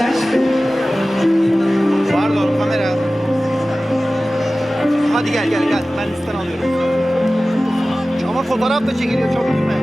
arkadaşlar. Pardon kamera. Hadi gel gel gel. Ben üstten alıyorum. Ama fotoğraf da çekiliyor çok gitme.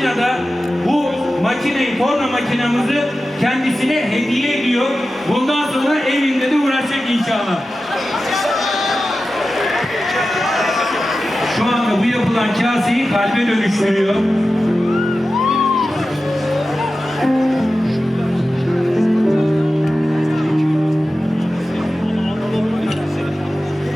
Makina'da bu makineyi, torna makinamızı kendisine hediye ediyor. Bundan sonra evinde de uğraşacak inşallah. Şu anda bu yapılan kaseyi kalbe dönüştürüyor.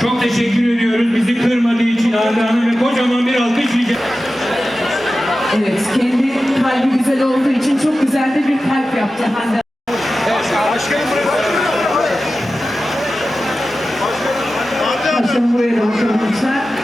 Çok teşekkür ediyoruz bizi kırmadığı için Arda Hanım ve kocaman bir alkış rica Evet, kendi kalbi güzel olduğu için çok güzel de bir kalp yaptı Hande. Başkanım buraya da lütfen.